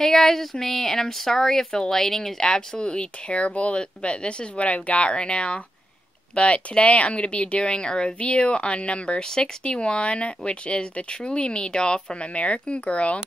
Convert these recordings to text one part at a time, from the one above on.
Hey guys, it's me, and I'm sorry if the lighting is absolutely terrible, but this is what I've got right now. But today I'm going to be doing a review on number 61, which is the Truly Me doll from American Girl.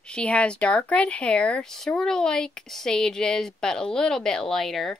She has dark red hair, sort of like Saige's, but a little bit lighter,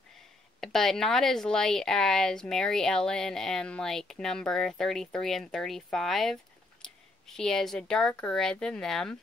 but not as light as Mary Ellen and like number 33 and 35. She has a darker red than them.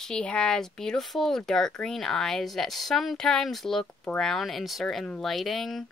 She has beautiful dark green eyes that sometimes look brown in certain lighting,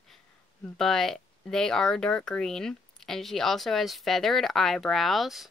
but they are dark green. And she also has feathered eyebrows.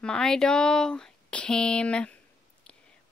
My doll came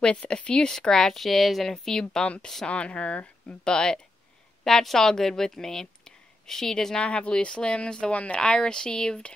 with a few scratches and a few bumps on her, but that's all good with me. She does not have loose limbs, the one that I received.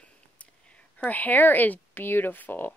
Her hair is beautiful.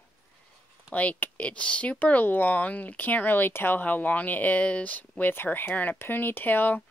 Like, it's super long. You can't really tell how long it is with her hair in a ponytail.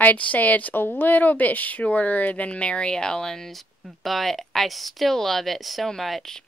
I'd say it's a little bit shorter than Mary Ellen's, but I still love it so much.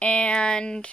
And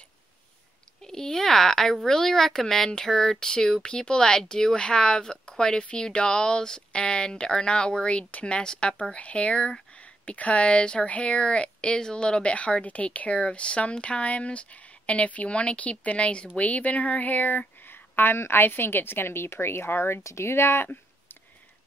yeah, I really recommend her to people that do have quite a few dolls and are not worried to mess up her hair because her hair is a little bit hard to take care of sometimes. And if you want to keep the nice wave in her hair, I'm I think it's going to be pretty hard to do that.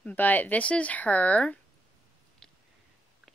But this is her.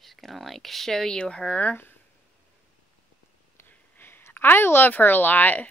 Just going to like show you her. I love her a lot,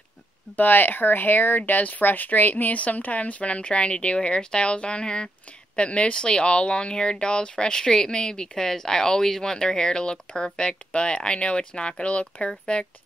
but her hair does frustrate me sometimes when I'm trying to do hairstyles on her. But mostly all long haired dolls frustrate me because I always want their hair to look perfect, but I know it's not going to look perfect.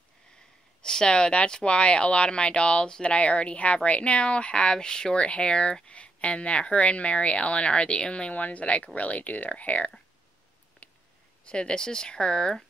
So that's why a lot of my dolls that I already have right now have short hair, and that her and Mary Ellen are the only ones that I could really do their hair. So this is her.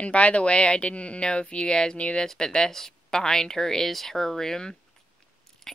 And by the way, I didn't know if you guys knew this, but this behind her is her room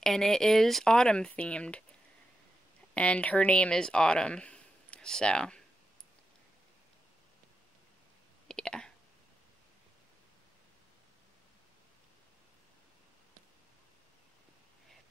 and it is autumn themed. And her name is Autumn. So, yeah.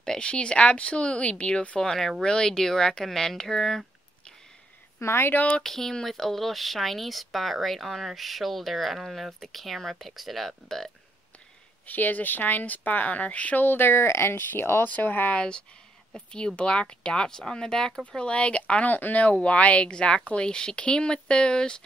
But she's absolutely beautiful, and I really do recommend her. My doll came with a little shiny spot right on her shoulder. I don't know if the camera picks it up, but she has a shine spot on her shoulder, and she also has a few black dots on the back of her leg. I don't know why exactly she came with those,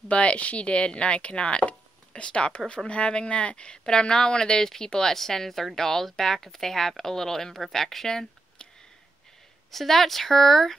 but she did, and I cannot stop her from having that. But I'm not one of those people that sends their dolls back if they have a little imperfection. So that's her,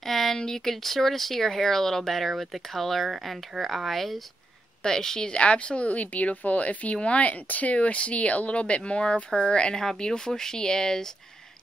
and you could sort of see her hair a little better with the color and her eyes but she's absolutely beautiful. If you want to see a little bit more of her and how beautiful she is,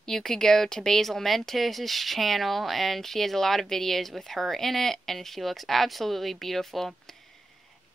you could go to Basil Mentos' channel, and she has a lot of videos with her in it, and she looks absolutely beautiful.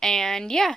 And yeah,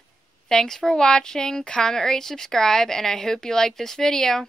thanks for watching. Comment, rate, subscribe, and I hope you like this video.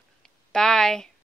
Bye.